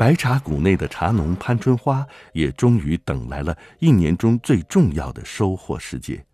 白茶谷内的茶农潘春花也终于等来了一年中最重要的收获时节。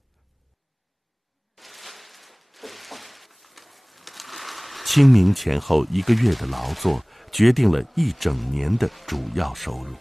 清明前后一个月的劳作，决定了一整年的主要收入。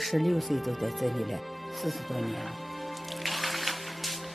十六岁都在这里了，四十多年了。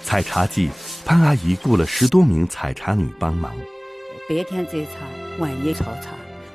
采茶季，潘阿姨雇了十多名采茶女帮忙。白天摘茶，晚夜炒茶，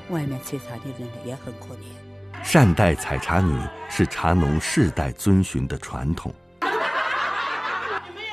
外面采茶的人也很可怜。善待采茶女是茶农世代遵循的传统。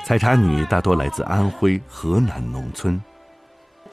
采茶女大多来自安徽、河南农村。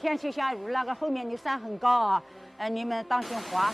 天气下雨，那个后面的山很高啊，呃，你们当心滑。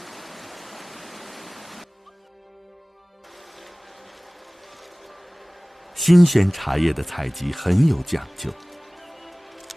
新鲜茶叶的采集很有讲究，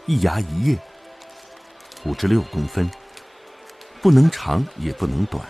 一芽一叶，五至六公分，不能长也不能短。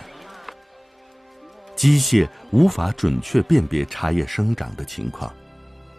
机械无法准确辨别茶叶生长的情况。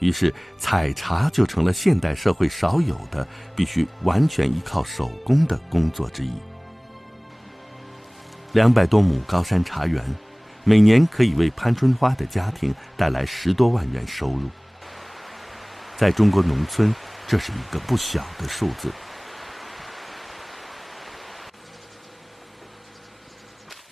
于是，采茶就成了现代社会少有的必须完全依靠手工的工作之一。两百多亩高山茶园，每年可以为潘春花的家庭带来十多万元收入。在中国农村，这是一个不小的数字。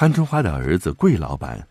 潘春花的儿子桂老板。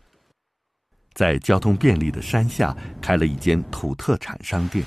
在交通便利的山下开了一间土特产商店。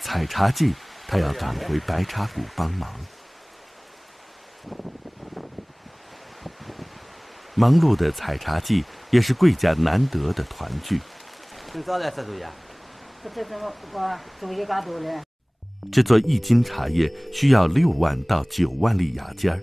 采茶季，他要赶回白茶谷帮忙。忙碌的采茶季也是贵家难得的团聚。今早来吃主意啊？这怎么我主意干多嘞？制作一斤茶叶需要六万到九万粒芽尖儿。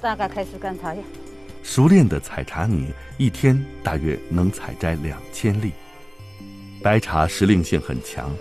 大概开始干茶叶。熟练的采茶女一天大约能采摘两千粒。白茶时令性很强，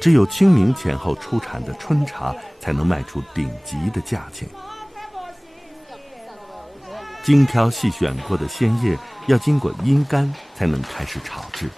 只有清明前后出产的春茶才能卖出顶级的价钱。精挑细选过的鲜叶要经过阴干才能开始炒制。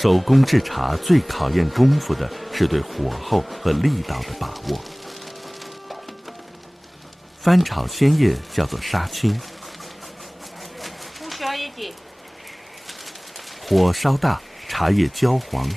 手工制茶最考验功夫的是对火候和力道的把握。翻炒鲜叶叫做杀青，火小一点，火烧大，茶叶焦黄；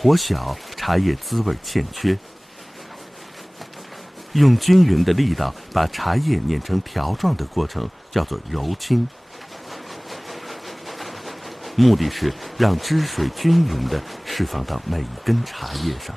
火小，茶叶滋味欠缺。用均匀的力道把茶叶碾成条状的过程叫做揉青，目的是让汁水均匀的释放到每一根茶叶上。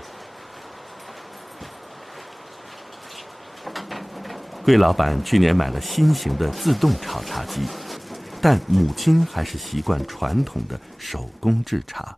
桂老板去年买了新型的自动炒茶机，但母亲还是习惯传统的手工制茶。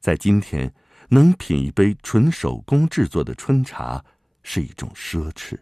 在今天，能品一杯纯手工制作的春茶。是一种奢侈。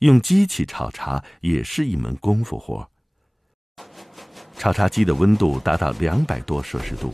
用机器炒茶也是一门功夫活。炒茶机的温度达到两百多摄氏度，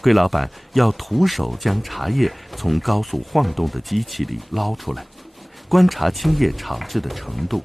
桂老板要徒手将茶叶从高速晃动的机器里捞出来，观察青叶炒制的程度。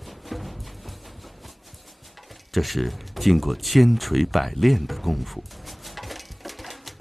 这是经过千锤百炼的功夫。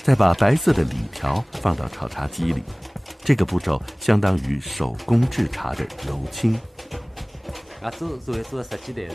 再把白色的里条放到炒茶机里，这个步骤相当于手工制茶的揉青。啊，做做做十几代了，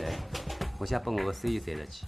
我想把我的生意赚了去。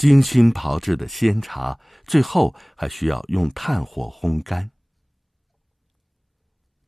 精心炮制的鲜茶，最后还需要用炭火烘干。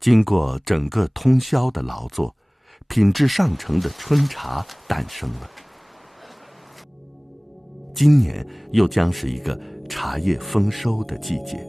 经过整个通宵的劳作，品质上乘的春茶诞生了。今年又将是一个茶叶丰收的季节。